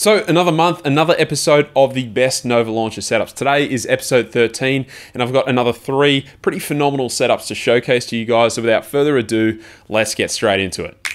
So, another month, another episode of the best Nova Launcher setups. Today is episode 13, and I've got another three pretty phenomenal setups to showcase to you guys. So, without further ado, let's get straight into it.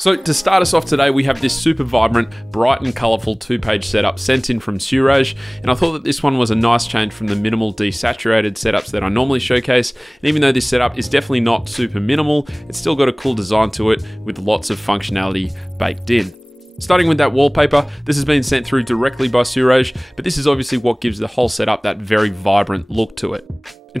So to start us off today, we have this super vibrant, bright and colorful two-page setup sent in from Suraj, and I thought that this one was a nice change from the minimal desaturated setups that I normally showcase. And even though this setup is definitely not super minimal, it's still got a cool design to it with lots of functionality baked in. Starting with that wallpaper, this has been sent through directly by Suraj, but this is obviously what gives the whole setup that very vibrant look to it. In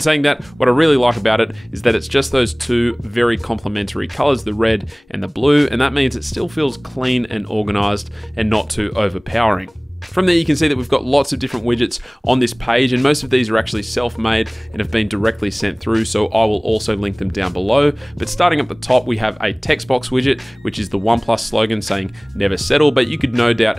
saying that, what I really like about it is that it's just those two very complementary colors, the red and the blue, and that means it still feels clean and organized and not too overpowering. From there, you can see that we've got lots of different widgets on this page, and most of these are actually self-made and have been directly sent through, so I will also link them down below. But starting at the top, we have a text box widget, which is the OnePlus slogan saying never settle, but you could no doubt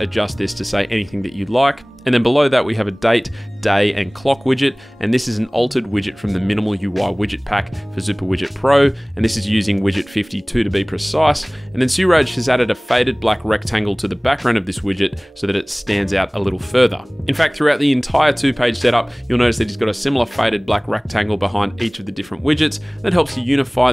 adjust this to say anything that you'd like. And then below that, we have a date, day, and clock widget. And this is an altered widget from the Minimal UI widget pack for Zooper Widget Pro. And this is using widget 52 to be precise. And then Suraj has added a faded black rectangle to the background of this widget so that it stands out a little further. In fact, throughout the entire two page setup, you'll notice that he's got a similar faded black rectangle behind each of the different widgets that helps to unify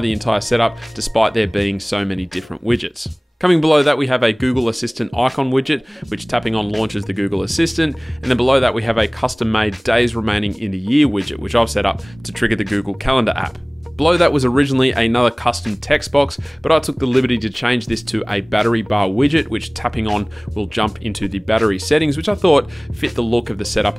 the entire setup despite there being so many different widgets. Coming below that, we have a Google Assistant icon widget, which tapping on launches the Google Assistant. And then below that, we have a custom made days remaining in the year widget, which I've set up to trigger the Google Calendar app. Below that was originally another custom text box, but I took the liberty to change this to a battery bar widget, which tapping on will jump into the battery settings, which I thought fit the look of the setup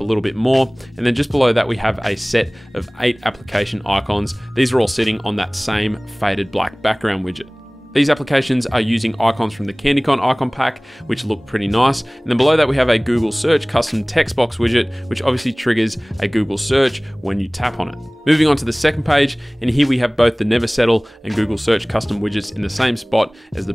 a little bit more. And then just below that, we have a set of eight application icons. These are all sitting on that same faded black background widget. These applications are using icons from the CandyCon icon pack, which look pretty nice. And then below that, we have a Google Search custom text box widget, which obviously triggers a Google Search when you tap on it. Moving on to the second page, and here we have both the Never Settle and Google Search custom widgets in the same spot as the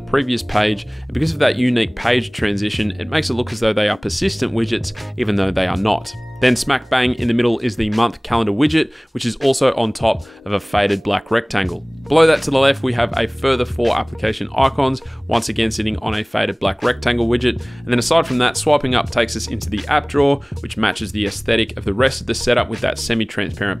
previous page. And because of that unique page transition, it makes it look as though they are persistent widgets, even though they are not. Then smack bang in the middle is the month calendar widget, which is also on top of a faded black rectangle. Below that to the left, we have a further four application icons, once again sitting on a faded black rectangle widget. And then aside from that, swiping up takes us into the app drawer, which matches the aesthetic of the rest of the setup with that semi-transparent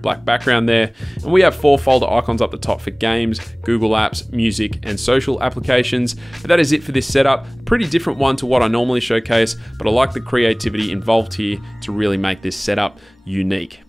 black background there. And we have four folder icons up the top for games, Google Apps, music, and social applications. But that is it for this setup. Pretty different one to what I normally showcase, but I like the creativity involved here to really make this setup unique.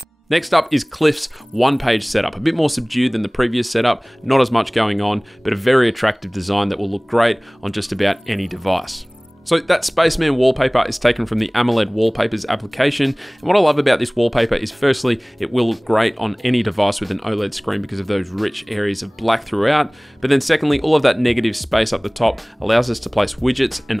Next up is Cliff's one page setup, a bit more subdued than the previous setup, not as much going on, but a very attractive design that will look great on just about any device. So that Spaceman wallpaper is taken from the AMOLED Wallpapers application. And what I love about this wallpaper is firstly, it will look great on any device with an OLED screen because of those rich areas of black throughout. But then secondly, all of that negative space up the top allows us to place widgets and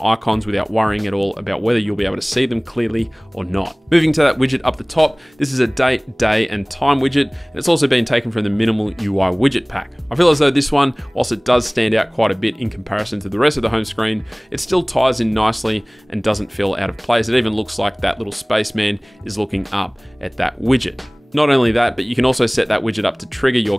icons without worrying at all about whether you'll be able to see them clearly or not. Moving to that widget up the top, this is a date, day, and time widget. And it's also been taken from the Minimal UI widget pack. I feel as though this one, whilst it does stand out quite a bit in comparison to the rest of the home screen, it still ties in in nicely and doesn't feel out of place. It even looks like that little spaceman is looking up at that widget. Not only that, but you can also set that widget up to trigger your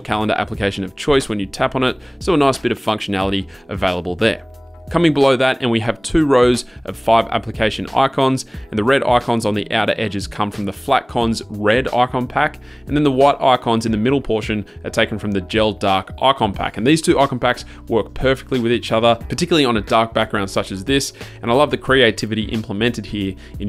calendar application of choice when you tap on it, so a nice bit of functionality available there. Coming below that, and we have two rows of five application icons, and the red icons on the outer edges come from the Flatcons red icon pack, and then the white icons in the middle portion are taken from the Gel Dark icon pack. And these two icon packs work perfectly with each other, particularly on a dark background such as this, and I love the creativity implemented here in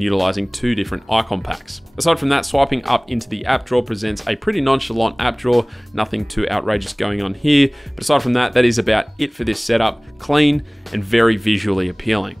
utilizing two different icon packs. Aside from that, swiping up into the app drawer presents a pretty nonchalant app drawer, nothing too outrageous going on here, but aside from that, that is about it for this setup. Clean and very visually appealing.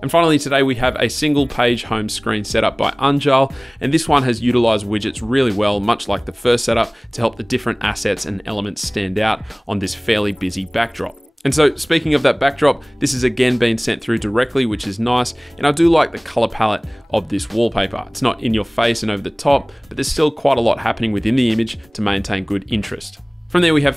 And finally today we have a single page home screen set up by Unjal and this one has utilized widgets really well much like the first setup to help the different assets and elements stand out on this fairly busy backdrop. And so speaking of that backdrop, this has again been sent through directly, which is nice. And I do like the color palette of this wallpaper. It's not in your face and over the top, but there's still quite a lot happening within the image to maintain good interest. From there, we have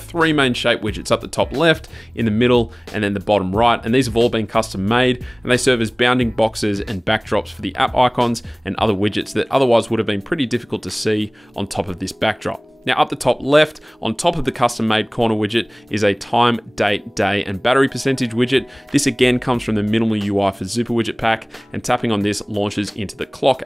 three main shape widgets up the top left, in the middle, and then the bottom right. And these have all been custom made and they serve as bounding boxes and backdrops for the app icons and other widgets that otherwise would have been pretty difficult to see on top of this backdrop. Now up the top left, on top of the custom made corner widget is a time, date, day, and battery percentage widget. This again comes from the minimal UI for Zooper widget pack, and tapping on this launches into the clock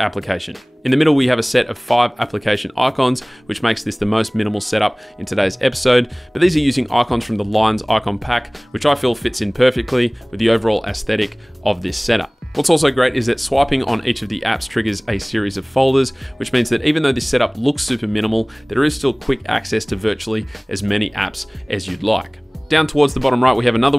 application. In the middle, we have a set of five application icons, which makes this the most minimal setup in today's episode. But these are using icons from the Lines icon pack, which I feel fits in perfectly with the overall aesthetic of this setup. What's also great is that swiping on each of the apps triggers a series of folders, which means that even though this setup looks super minimal, there is still quick access to virtually as many apps as you'd like. Down towards the bottom right, we have another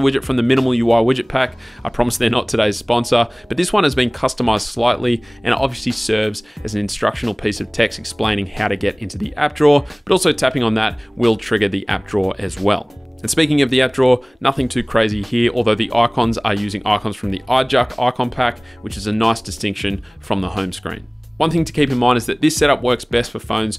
widget from the Minimal UI widget pack. I promise they're not today's sponsor, but this one has been customized slightly and it obviously serves as an instructional piece of text explaining how to get into the app drawer, but also tapping on that will trigger the app drawer as well. And speaking of the app drawer, nothing too crazy here, although the icons are using icons from the iJuck icon pack, which is a nice distinction from the home screen. One thing to keep in mind is that this setup works best for phones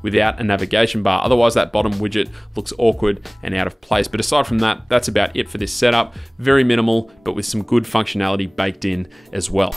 without a navigation bar, otherwise that bottom widget looks awkward and out of place. But aside from that, that's about it for this setup. Very minimal, but with some good functionality baked in as well.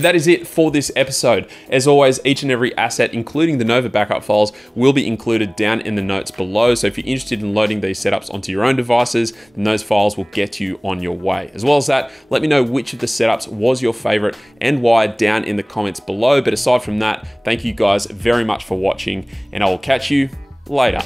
But that is it for this episode. As always, each and every asset, including the Nova backup files, will be included down in the notes below. So if you're interested in loading these setups onto your own devices, then those files will get you on your way. As well as that, let me know which of the setups was your favorite and why down in the comments below. But aside from that, thank you guys very much for watching, and I will catch you later.